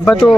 पर तो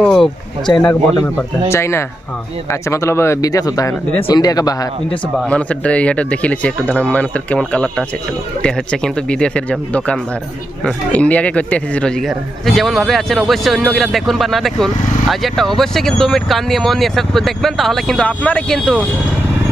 चाइना के बॉर्डर में पड़ता है চাইনা हाँ আচ্ছা মতলব বিদেশ হতা হয় না বিদেশ ইন্ডিয়া কা বাহার इंडिया से बाहर মানুষের ড্রে- ইয়েটা দেখে লিছে একটু দাঁড়ান মানুষের কেমন কালারটা আছে একটু এটা হচ্ছে কিন্তু বিদেশের জন দোকানদার হুম, ইন্ডিয়াকে করতে এসেছে রোজগার যেমন ভাবে আছেন অবশ্যই অন্যগুলা দেখুন বা না দেখুন আজ একটা অবশ্যই কিন্তু দু মিনিট কান দিয়ে মন দিয়ে শেষ করে দেখবেন তাহলে কিন্তু আপনারই কিন্তু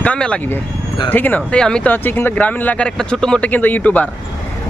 কামে লাগবে ঠিক না তাই আমি তো হচ্ছে কিন্তু গ্রামীণ এলাকার একটা ছোটো মোটো কিন্তু ইউটিউবার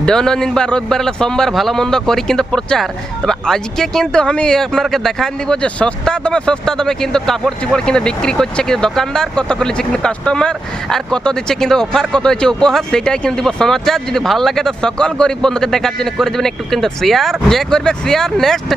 দৈনন্দিন বা রবিবার হলে সোমবার ভালো মন্দ করি কিন্তু প্রচার। তবে আজকে কিন্তু আমি আপনাকে দেখান দিব যে সস্তা দামে সস্তা দামে কিন্তু কাপড় চোপড় কিন্তু বিক্রি করছে কিন্তু দোকানদার, কত করেছে কিন্তু কাস্টমার আর কত দিচ্ছে কিন্তু অফার কত হচ্ছে উপহার, সেটাই কিন্তু দিব সমাচার। যদি ভালো লাগে তো সকল গরিব বন্ধুকে দেখার জন্য করে দেবেন, একটু কিন্তু শেয়ার যে করবে শেয়ার নেক্সট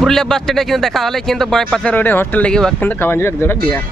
পুরুলিয়া বাস স্ট্যান্ডে কিন্তু দেখা হলে কিন্তু বাঁ পাশে রোডে হোস্টেল লেগে কিন্তু খাওয়া যাবে এক জোড়া বিয়ার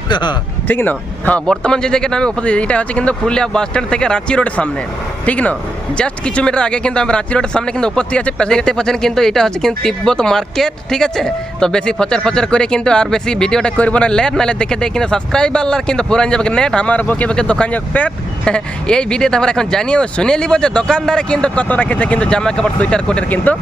ঠিক না? হ্যাঁ বর্তমান যে জায়গাটা আমি উপস্থিত এটা হচ্ছে কিন্তু পুরুলিয়া বাস স্ট্যান্ড থেকে রাঁচি রোডের সামনে। ঠিক না? জাস্ট কিছু মিটার আগে কিন্তু আমি রাঁচি রোডের সামনে কিন্তু উপস্থিত আছে। পেছনে দেখতে পাচ্ছেন কিন্তু এটা হচ্ছে কিন্তু তিব্বত মার্কেট ঠিক আছে? তো বেশি ফচর ফচর করে কিন্তু আর বেশি ভিডিওটা করব না। লেট নাহলে দেখে দেখে কিন্তু সাবস্ক্রাইবার কিন্তু পুরান যাবে। নেট আমার বকে বকে দোকান যাবে পেট এই ভিডিওতে আমরা এখন জানিও শুনে নিব যে দোকানদারে কিন্তু কত রাখেছে কিন্তু জামা কাপড় সুইটার কোটের কিন্তু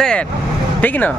রেট ঠিক না?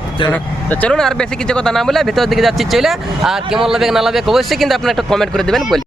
তো চলুন আর বেশি কিছু কথা না বলে ভিতর দিকে যাচ্ছি চলে। আর কেমন লাগবে না লাগবে অবশ্যই কিন্তু আপনি একটা কমেন্ট করে দেবেন বলি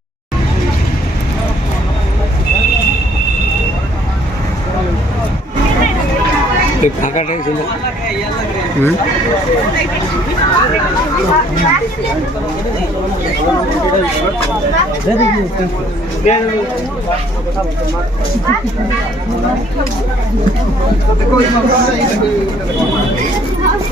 ফাঁকাটাই ছিল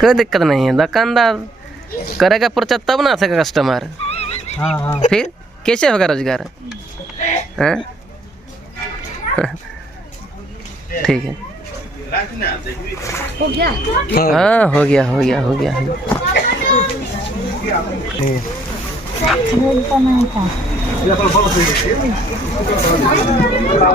कोई दिक्कत नहीं है। दुकानदार करेगा पर्चा तब ना सकेगा कस्टमर हाँ हाँ। फिर कैसे होगा रोज़गार? हैं? ठीक है। हाँ हो गया हो गया हो गया।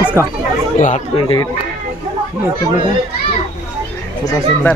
इसका। हाथ में डेबिट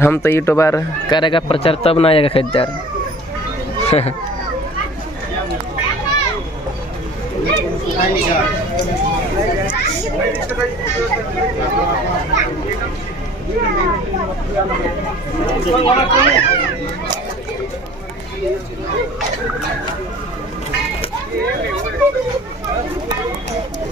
हम तो यूट्यूबर करेगा प्रचार तब ना आएगा खरीदार।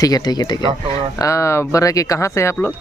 ठीक है ठीक है ठीक है आ, बर्रा के कहाँ से है आप लोग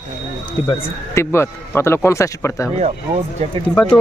तिब्बत से तिब्बत मतलब कौन सा स्टेट पड़ता है तिब्बत तो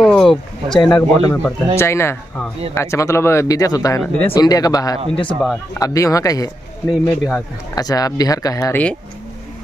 चाइना के बॉर्डर में पड़ता है चाइना हाँ अच्छा मतलब विदेश होता है ना विदेश इंडिया का बाहर इंडिया से बाहर अब भी वहाँ का ही है नहीं मैं बिहार का अच्छा आप बिहार का है और ये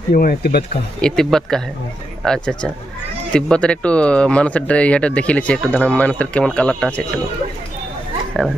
क्यों है तिब्बत का ये तिब्बत का है আচ্ছা আচ্ছা তিব্বতের একটু মানুষের ড্রে- ইয়েটা দেখে লিছে একটু দাঁড়ান মানুষের কেমন কালারটা আছে একটু হ্যাঁ।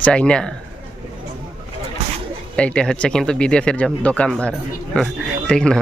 চাইনা এইটা হচ্ছে কিন্তু বিদেশের দোকানদার ঠিক না?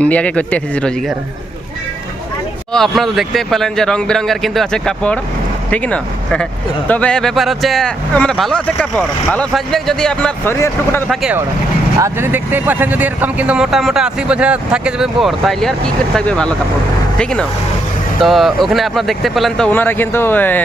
ইন্ডিয়াকে করতে এসেছে রোজগার। তো আপনারা তো দেখতেই পেলেন যে রং বেরঙের কিন্তু আছে কাপড়, ঠিক না? তবে ব্যাপার হচ্ছে মানে ভালো আছে কাপড়, ভালো সাজবে যদি আপনার শরীরের টুকুটা থাকে ওর। আর যদি দেখতেই পাচ্ছেন যদি এরকম কিন্তু মোটা মোটা আশি বছর থাকে যাবে বড় তাইলে আর কি করে থাকবে ভালো কাপড়, ঠিক না? তো ওখানে আপনারা দেখতে পেলেন তো ওনারা কিন্তু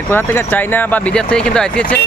কোথা থেকে চাইনা বা বিদেশ থেকে কিন্তু আসিয়েছে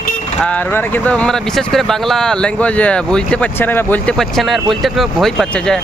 আর ওনারা কিন্তু মানে বিশেষ করে বাংলা ল্যাঙ্গুয়েজ বুঝতে পারছে না বা বলতে পারছে না, আর বলতে ভয় পাচ্ছে যে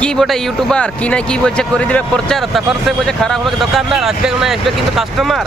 কি বটে ইউটিউবার কি না কি বলছে, করে দিবে প্রচার, তখন সে বলছে খারাপ হবে, দোকানদার, আসবে না, আসবে কিন্তু কাস্টমার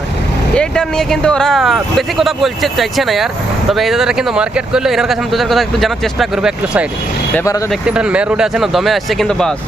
এইটা নিয়ে কিন্তু ওরা বেশি কথা বলছে চাইছে না यार তবে এই দাদারা কিন্তু মার্কেট করল, এনার কাছে আমি দুটার কথা একটু জানার চেষ্টা করব একটু সাইড ব্যাপার হচ্ছে, দেখতে পাচ্ছেন মেন রোডে আছে না, দমে আসছে কিন্তু বাস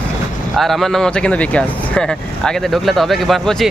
আর আমার নাম হচ্ছে কিন্তু বিকাশ। আগে তো ঢুকলে তো হবে কি বাস বলছি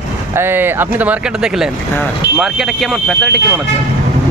আপনি তো মার্কেটে দেখলেন। হ্যাঁ। মার্কেটে কেমন ফ্যাসিলিটি কেমন আছে?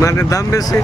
মানে দাম বেশি?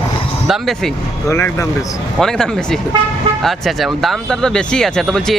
দাম বেশি? অনেক দাম বেশি। অনেক দাম বেশি? আচ্ছা আচ্ছা দাম তার তো বেশি আছে তো বলছি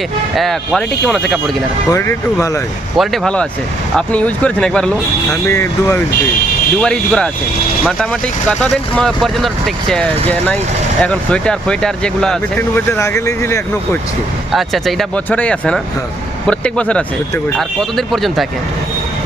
কোয়ালিটি কেমন আছে কাপড় কেনার? কোয়ালিটি ভালো আছে। কোয়ালিটি ভালো আছে। আপনি ইউজ করেছেন একবার লো আমি দুবার ইউজ করি দুবার ইউজ করা আছে। মোটামুটি কতদিন পর্যন্ত টিকছে? যে নাই এখন সোয়েটার ফোয়েটার যেগুলো আছে। তিন বছর আগে নিয়েছিলি এখনও করছি। আচ্ছা আচ্ছা এটা বছরেই আছে না? হ্যাঁ। প্রত্যেক বছর আছে। আর কতদিন পর্যন্ত থাকে?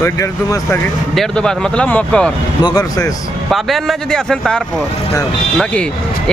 ওই দেড় দু মাস থাকে। দেড় দু মাস মতলব মকর। মকর শেষ। পাবেন না যদি আসেন তারপর। হ্যাঁ। নাকি?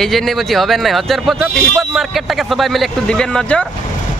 এই জন্য বলছি হবেন না। পচর মার্কেটটাকে সবাই মিলে একটু দিবেন নজর।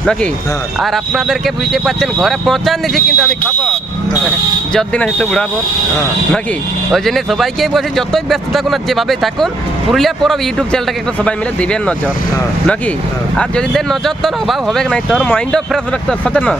নাকি? হ্যাঁ। আর আপনাদেরকে বুঝতে পারছেন ঘরে পৌঁছান দিছি কিন্তু আমি খবর। যতদিন আছে তো বুড়াবো। হ্যাঁ। নাকি? ওই জন্য সবাইকেই বলছি যতই ব্যস্ত থাকুন আর যেভাবে থাকুন পুরুলিয়া পরব ইউটিউব চ্যানেলটাকে একটু সবাই মিলে দিবেন নজর। হ্যাঁ। নাকি? হ্যাঁ। আর যদি দেন নজর তোর অভাব হবে নাই? তোর মাইন্ডও ফ্রেশ হবে। তোর সাথে না।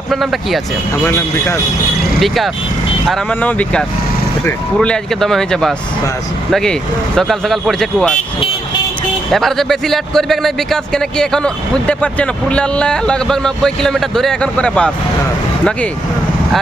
আপনার নামটা কি আছে? আমার নাম বিকাশ। বিকাশ। আর আমার নাম বিকাশ। পুরুলিয়া আজকে দমে হয়েছে বাস। নাকি? সকাল সকাল পড়ছে কুয়াশ। এবার যে বেশি লেট করবে না বিকাশ কেন কি এখন বুঝতে পারছে না? পুরুলিয়া লগভগ নব্বই কিলোমিটার ধরে এখন করে বাস। নাকি?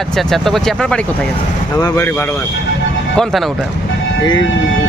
আচ্ছা আচ্ছা তো বলছি আপনার বাড়ি কোথায় আছে? আমার বাড়ি বাড়বান কোন থানা ওটা? এই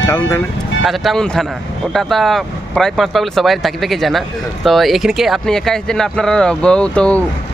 টাউন থানে। আচ্ছা টাউন থানা। ওটা তো প্রায় পাঁচ পাগলে সবাই থাকবে কি জানা। তো এখানকে আপনি একা এসেছেন না আপনার বউ তো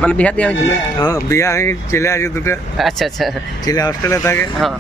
মানে বিহার দেওয়া হয়েছিল হ্যাঁ বিয়া হয়ে ছেলে আছে দুটো। আচ্ছা আচ্ছা। ছেলে হস্টেলে থাকে। হ্যাঁ।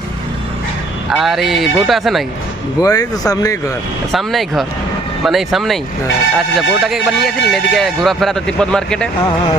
আর এই বউটা আছে নাকি? বই তো সামনেই ঘর। সামনেই ঘর। মানে এই সামনেই? হ্যাঁ। আচ্ছা আচ্ছা বউটাকে একবার নিয়ে আসছিলেন এদিকে ঘোরাফেরা তো তিব্বত মার্কেটে। হ্যাঁ হ্যাঁ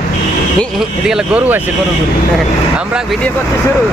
এদিকে গরু আছে গরু গরু। আমরা ভিডিও করছি শুরু।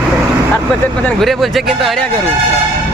আর পেছন পেছন ঘুরে বলছে কিন্তু আড়িয়া গরু।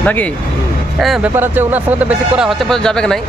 নাকি? হ্যাঁ ব্যাপার হচ্ছে ওনার সঙ্গে তো বেশি করা হচ্ছে পরে যাবে নাই?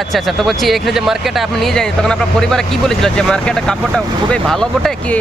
আচ্ছা আচ্ছা তো বলছি এখানে যে মার্কেটে আপনি নিয়ে যান তখন আপনার পরিবারে কি বলেছিল যে মার্কেটে কাপড়টা খুবই ভালো বটে কি?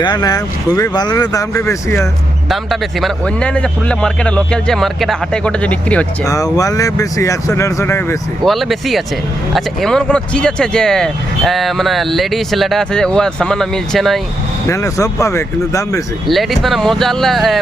না না খুবই ভালো না দামটা বেশি দামটা বেশি। মানে অন্যান্য যে পুরুলিয়া মার্কেটে লোকাল যে মার্কেটে হাটে কোটে যে বিক্রি হচ্ছে হ্যাঁ ওয়ালে বেশি একশো দেড়শো টাকা বেশি। ওয়ালে বেশি আছে। আচ্ছা এমন কোনো চিজ আছে যে মানে লেডিস লেডা আছে যে ও সামান্য মিলছে নাই? না না সব পাবে কিন্তু দাম বেশি। লেডিস মানে মজাল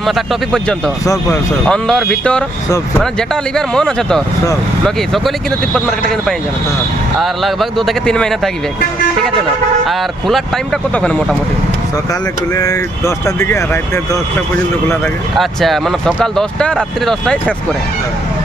মাথা টপি পর্যন্ত। সব পাবে সব। অন্দর ভিতর সব সব। মানে যেটা লিবার মন আছে তো সব। নাকি? সকলেই কিন্তু তিব্বত মার্কেটে কিন্তু পাই যাবে। হ্যাঁ। আর লগভগ দু থেকে তিন মাইনা থাকবে। ঠিক আছে না? আর খোলার টাইমটা কতক্ষণ মোটামুটি? সকালে খুলে দশটার দিকে আর রাতে দশটা পর্যন্ত খোলা থাকে। আচ্ছা মানে সকাল দশটা রাত্রি দশটায় শেষ করে।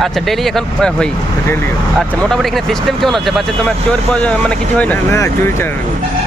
আচ্ছা ডেলি এখন হই। ডেলি আচ্ছা মোটামুটি এখানে সিস্টেম কেমন আছে? বাচ্চা তোমার চোর মানে কিছু হয় না? না চুরি চার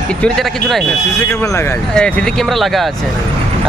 কি চুরি চারা কিছু নাই? সিসি ক্যামেরা লাগা আছে। সিসি ক্যামেরা লাগা আছে।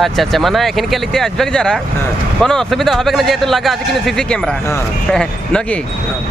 আচ্ছা আচ্ছা মানে এখানকে নিতে আসবে যারা? হ্যাঁ। কোনো অসুবিধা হবে না যেহেতু লাগা আছে কিন্তু সিসি ক্যামেরা হ্যাঁ। নাকি?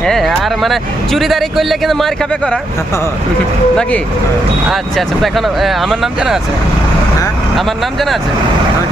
হ্যাঁ। আর মানে চুরিদারি করলে কিন্তু মার খাবে করা? নাকি? আচ্ছা আচ্ছা তো এখন আমার নাম জানা আছে? হ্যাঁ আমার নাম জানা আছে?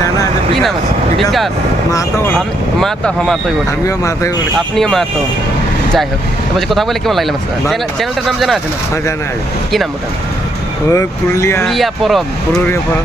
জানা আছে কি নাম আছে? বিকাশ। মাহাতো বলে। মা তো হ্যাঁ মা তোই বলি আমিও মাথায় বলি। আপনিও মা তো যাই হোক বলছি কথা বলে কেমন লাগল ভালো। চ্যানেলটার নাম জানা আছে না? হ্যাঁ জানা আছে। কি নাম ওটা ওই পুরুলিয়া পুরুলিয়া পরব পুরুলিয়া পড়া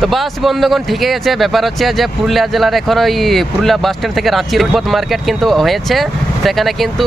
তো বাস বন্ধুগণ ঠিকই আছে। ব্যাপার হচ্ছে যে পুরুলিয়া জেলার এখন ওই পুরুলিয়া বাস স্ট্যান্ড থেকে রাঁচি রোড মার্কেট কিন্তু হয়েছে। সেখানে কিন্তু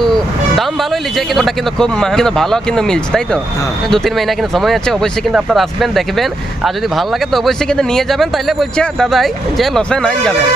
দাম ভালোই লিখছে কিন্তু ওটা কিন্তু খুব কিন্তু ভালো কিন্তু মিলছে তাই তো? হ্যাঁ। দু তিন মহিনা কিন্তু সময় আছে অবশ্যই কিন্তু আপনারা আসবেন দেখবেন। আর যদি ভালো লাগে তো অবশ্যই কিন্তু নিয়ে যাবেন তাইলে বলছে দাদাই যে লসে নাই যাবেন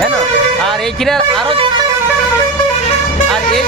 হ্যাঁ না? আর এইখানে আরও আর এই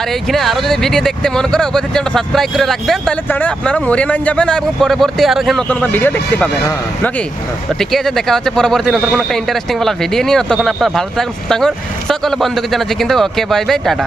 আর এইখানে আরও যদি ভিডিও দেখতে মন করে অবশ্যই চ্যানেলটা সাবস্ক্রাইব করে রাখবেন তাহলে চ্যানেল আপনারা মরে নাইন যাবেন এবং পরবর্তী আরও এখানে নতুন নতুন ভিডিও দেখতে পাবেন। হ্যাঁ। নাকি? তো ঠিক আছে দেখা হচ্ছে পরবর্তী নতুন কোনো একটা ইন্টারেস্টিং বলা ভিডিও নিয়ে। তখন আপনারা ভালো থাকুন থাকুন। সকল বন্ধুকে জানাচ্ছি কিন্তু ওকে বাই বাই টাটা।